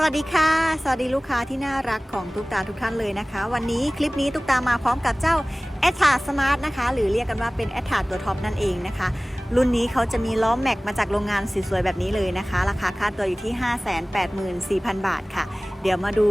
สวัสดีค่ะ สวัสดีลูกค้าที่น่ารักของทุกตาทุกท่านเลยนะคะ วันนี้คลิปนี้ทุกตามาพร้อมกับเจ้า a t t a Smart นะคะ หรือเรียกกันว่าเป็น a t t a ตัวท็อปนั่นเองนะคะ รุ่นนี้เขาจะมีล้อแม็กมาจากโรงงานสวยๆแบบนี้เลยนะคะ ราคาค่าตัวอยู่ที่ 584,000 บาทค่ะ เดี๋ยวมาดู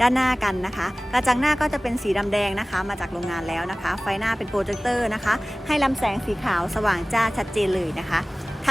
ด้านหน้ากันนะคะ กระจังหน้าก็จะเป็นสีดำแดงนะคะ มาจากโรงงานแล้วนะคะ ไฟหน้าเป็นโปรเจคเตอร์นะคะ ให้ลำแสงสีขาวสว่างจ้าชัดเจนเลยนะคะ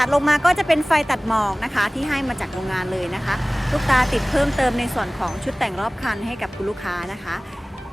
ถัดลงมาก็จะเป็นไฟตัดหมอกนะคะ ที่ให้มาจากโรงงานเลยนะคะ ลูกตาติดเพิ่มเติมในส่วนของชุดแต่งรอบคันให้กับคุณลูกค้านะคะ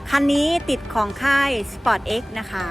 คันนี้ติดของค่าย Sport X นะคะ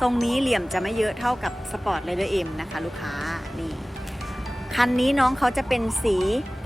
ทรงนี้เหลี่ยมจะไม่เยอะเท่ากับ Sport r a d e r M นะคะ ลูกค้านี่คันนี้น้องเขาจะเป็นสี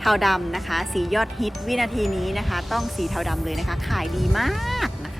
เทาดำนะคะ สียอดฮิตวินาทีนี้นะคะ ต้องสีเทาดำเลยนะคะ ขายดีมากนะคะ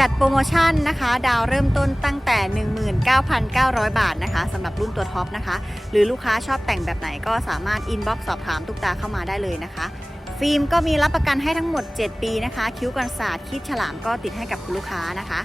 จัดโปรโมชั่นนะคะ ดาวเริ่มต้นตั้งแต่ 19,900 บาทนะคะสำหรับรุ่นตัวท็อปนะคะ หรือลูกค้าชอบแต่งแบบไหนก็สามารถอินบ็อกซ์สอบถามตุกตาเข้ามาได้เลยนะคะ ฟิล์มก็มีรับประกันให้ทั้งหมด 7 ปีนะคะ คิ้วกันศาสตร์คิดฉลามก็ติดให้กับคุณลูกค้านะคะ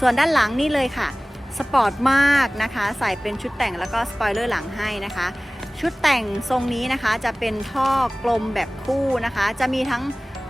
ส่วนด้านหลังนี่เลยค่ะสปอร์ตมากนะคะ ใส่เป็นชุดแต่งแล้วก็สปอยเลอร์หลังให้นะคะ ชุดแต่งทรงนี้นะคะจะเป็นท่อกลมแบบคู่นะคะ จะมีทั้ง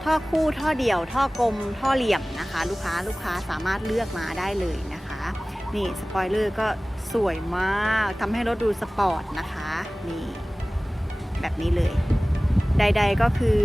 ท่อคู่ท่อเดี่ยว ท่อกลม ท่อเหลี่ยมนะคะ ลูกค้าลูกค้าสามารถเลือกมาได้เลยนะคะ นี่สปอยเลอร์ก็สวยมากทำให้รถดูสปอร์ตนะคะ นี่ แบบนี้เลย ใด ๆก็คือ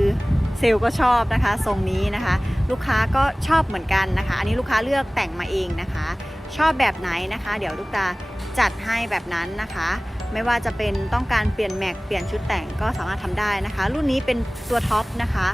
เซลก็ชอบนะคะทรงนี้นะคะ ลูกค้าก็ชอบเหมือนกันนะคะ อันนี้ลูกค้าเลือกแต่งมาเองนะคะ ชอบแบบไหนนะคะ เดี๋ยวลูกตาจัดให้แบบนั้นนะคะ ไม่ว่าจะเป็นต้องการเปลี่ยนแม็กเปลี่ยนชุดแต่งก็สามารถทำได้นะคะ รุ่นนี้เป็นตัวท็อปนะคะ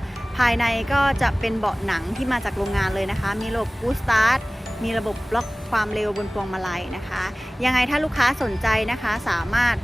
ายในก็จะเป็นเบาะหนังที่มาจากโรงงานเลยนะคะ มีระบบบูสตาร์ทมีระบบบล็อกความเร็วบนพวงมาลัยนะคะ ยังไงถ้าลูกค้าสนใจนะคะสามารถ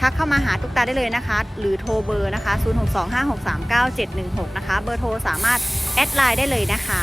ทักเข้ามาหาตุกตาได้เลยนะคะ หรือโทรเบอร์นะคะ 0625639716 นะคะ เบอร์โทรสามารถแอดไลน์ได้เลยนะคะ